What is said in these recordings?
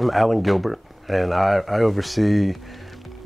I'm Alan Gilbert, and I, I oversee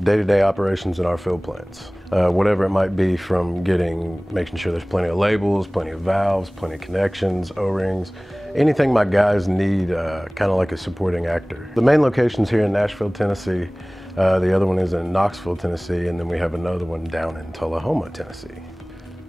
day-to-day operations in our fill plants. Uh, whatever it might be from getting, making sure there's plenty of labels, plenty of valves, plenty of connections, O-rings, anything my guys need, uh, kind of like a supporting actor. The main location's here in Nashville, Tennessee. Uh, the other one is in Knoxville, Tennessee, and then we have another one down in Tullahoma, Tennessee.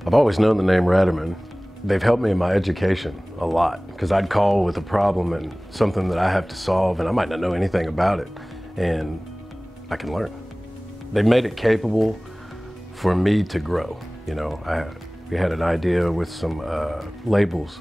I've always known the name Ratermann. They've helped me in my education a lot because I'd call with a problem and something that I have to solve and I might not know anything about it and I can learn. They've made it capable for me to grow. You know, I, we had an idea with some uh, labels.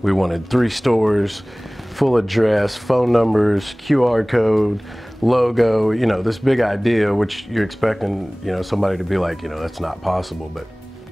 We wanted three stores, full address, phone numbers, QR code, logo, you know, this big idea, which you're expecting, you know, somebody to be like, you know, that's not possible, but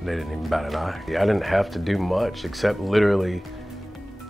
they didn't even bat an eye. I didn't have to do much except literally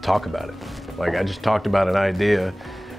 talk about it. Like I just talked about an idea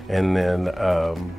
and then um,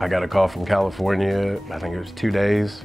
I got a call from California, I think it was two days,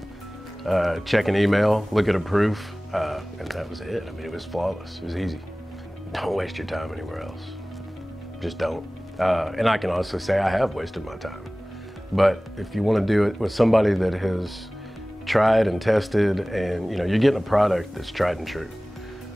uh, check an email, look at a proof, uh, and that was it. I mean, it was flawless, it was easy. Don't waste your time anywhere else. Just don't. Uh, and I can honestly say I have wasted my time. But if you want to do it with somebody that has tried and tested and you know you're getting a product that's tried and true.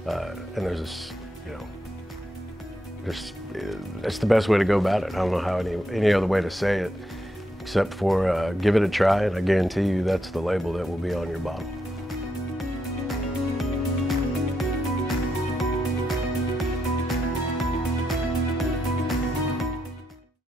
Uh, and there's this you know there's that's the best way to go about it. I don't know how any any other way to say it except for uh, give it a try and i guarantee you that's the label that will be on your bottle